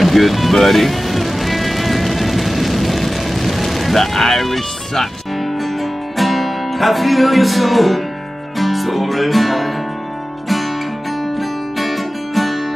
my good buddy, the Irish Sox. I feel your soul soaring high.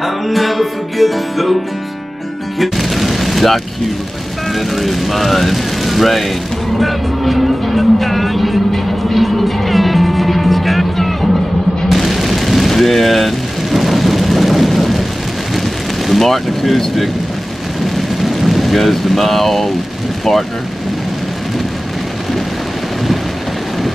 I'll never forget those documentary of mine, Rain. Martin Acoustic goes to my old partner,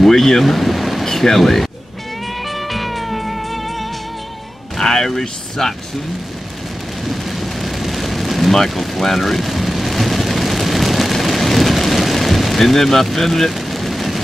William Kelly. Irish Saxon, Michael Flannery. And then my Fender,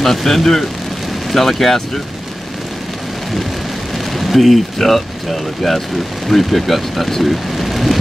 my Fender Telecaster, beefed up Telecaster, three pickups, not two.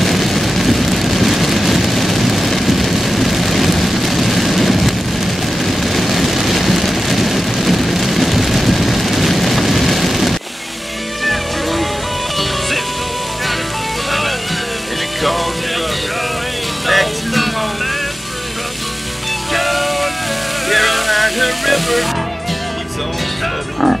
Carolina River keeps on flowing.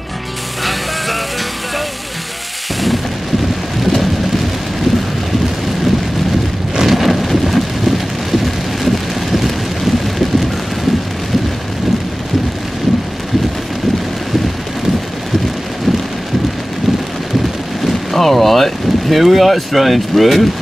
All right, here we are at Strange Brew.